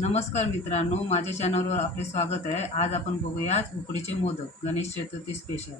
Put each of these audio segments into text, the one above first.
नमस्कार मित्रांनो माझ्या चॅनलवर आपले स्वागत आहे. आज आपण बघूया उकडीचे मोदक गणेश चतुर्थी स्पेशल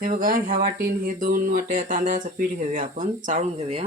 हे बघा ह्या वाटीन हे दोन वाट्या तांदळाचं पीठ घेऊया आपण चाळून घेऊया.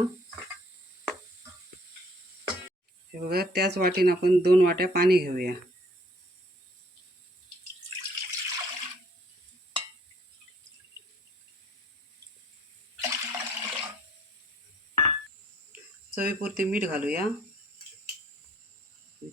हे बघा त्याच वाटीन आपण दोन वाट्या पाणी घेऊया. चवीपुरते मीठ घालूया.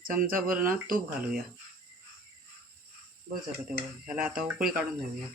चमचाभर ना तूप घालूया. बस झालं तेवढं. ह्याला आता उकळी काढून घेऊया.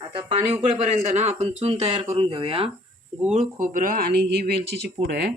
आता पाणी उकळेपर्यंत ना आपण चून तयार करून घेऊया. गूळ खोबरं आणि ही वेलचीची पूड आहे.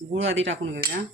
गूळ आधी टाकून घेऊया.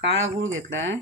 काळा गूळ घेतला आहे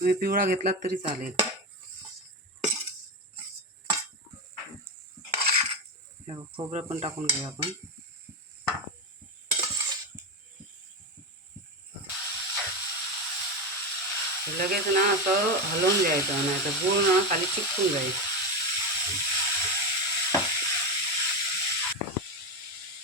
तुम्ही पिवळा घेतलात तरी चालेल. खोबरं पण टाकून घेऊया आपण. लगेच ना असं हलवून घ्यायचं नाही तर गूळ ना खाली चिकटून जाईल.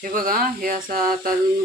हे बघा हे असं आता अजून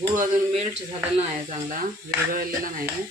गूळ अजून मेल्ट झालेला नाही चांगला विरघळलेला नाही आहे.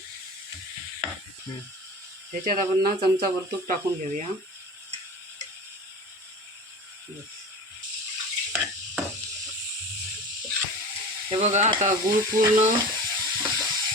ह्याच्यात आपण ना चमचाभर तूप टाकून घेऊया. हे बघा आता गूळ पूर्ण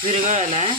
विरघळायला आहे.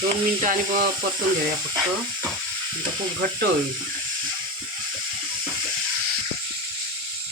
दोन मिनटं आणि परतून घेऊया फक्त. खूप घट्ट होईल.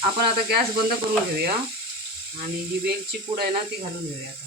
आपण आता गॅस बंद करून घेऊया. आणि ही वेलची पूड आहे ना ती घालून घेऊया आता.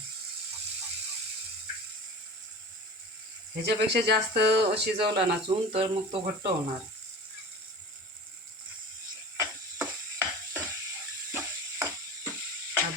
ह्याच्यापेक्षा जास्त शिजवला ना चून तर मग तो घट्ट होणार.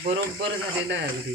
बरोबर झालेला आहे अगदी.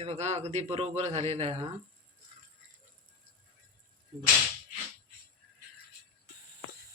हे बघा अगदी बरोबर झालेला आहे हा.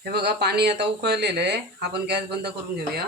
हे बघा पाणी आता उकळलेलं आहे. आपण गॅस बंद करून घेऊया.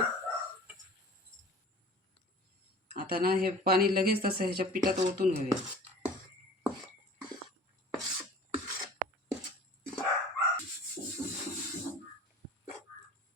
आता ना हे पाणी लगेच तसं ह्याच्या पिठात ओतून घेऊया.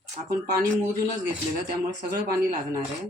आपण पाणी मोजूनच घेतलेलं त्यामुळे सगळं पाणी लागणार आहे.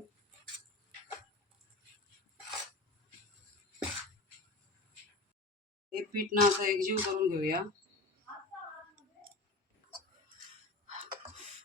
पीठ ना असं एकजीव करून घेऊया.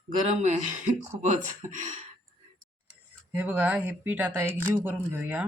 गरम आहे खूपच. हे बघा हे पीठ आता एकजीव करून घेऊया.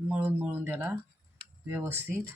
मळून मळून त्याला व्यवस्थित.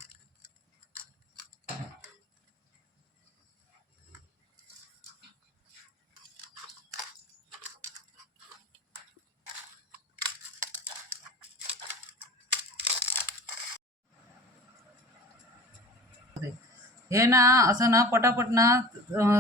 हे ना असं ना पटापट ना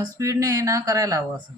स्पीडने हे ना करायला हवं असं.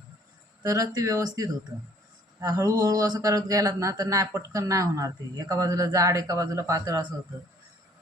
तरच ते व्यवस्थित होतं. हळूहळू असं करत गेलात ना तर नाही पटकन नाही होणार ते. एका बाजूला जाड एका बाजूला पातळ असं होतं.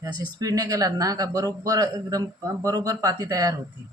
हे असे स्पीडने केलात ना का बरोबर एकदम बरोबर पाती तयार होती.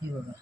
हे बघा.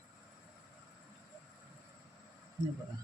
हे बघा.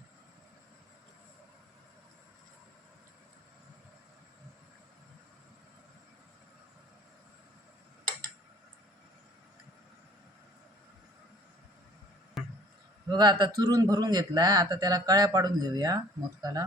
बघा आता चुरून भरून घेतलाय आता त्याला कळ्या पाडून घेऊया मोदकाला.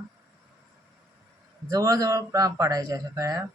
जवळजवळ पाडायच्या अशा कळ्या.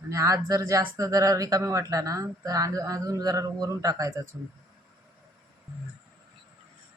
आणि आज जर जास्त जरा रिकामी वाटला ना तर आज- अजून जरा वरून टाकायचा चून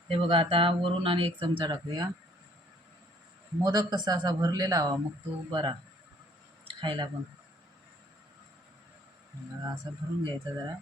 हे बघा आता वरून आणि एक चमचा टाकूया. मोदक कसा असा भरलेला हवा मग तो बरा खायला पण. असं भरून घ्यायचा जरा.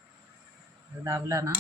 दाबला ना.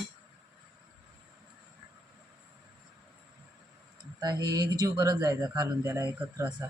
आता हे एकजीव करत जायचं खालून त्याला एकत्र असा.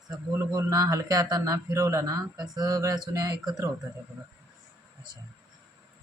असा गोल गोल ना हलक्या हातांना फिरवला ना का सगळ्या चुन्या एकत्र होतात त्या बघा. अशा.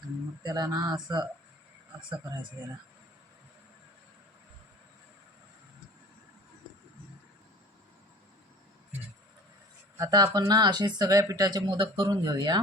आणि मग त्याला ना असं असं करायचं त्याला. आता आपण ना असे सगळ्या पिठाचे मोदक करून घेऊया.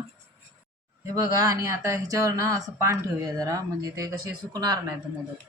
हे बघा आणि आता ह्याच्यावर ना असं पान ठेवूया जरा म्हणजे ते कसे सुकणार नाहीत मोदक.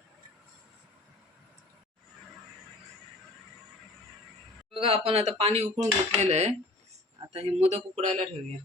बघा आपण आता पाणी उकळून घेतलेलं आहे. आता हे मोदक उकडायला ठेवूया.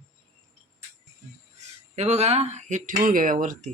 हे बघा हे ठेवून घेऊया वरती.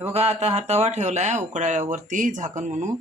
हे बघा आता हा तवा ठेवला आहे उकडायला वरती झाकण म्हणून.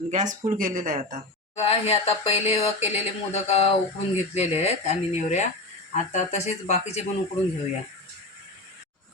गॅस फुल केलेला आहे आता. बघा हे आता पहिले केलेले मोदक उकळून घेतलेले आहेत आणि नेवऱ्या. आता तसेच बाकीचे पण उकडून घेऊया.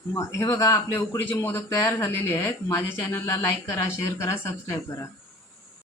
मग हे बघा आपले उकडीचे मोदक तयार झालेले आहेत. माझ्या चॅनलला लाईक करा शेअर करा सबस्क्राईब करा.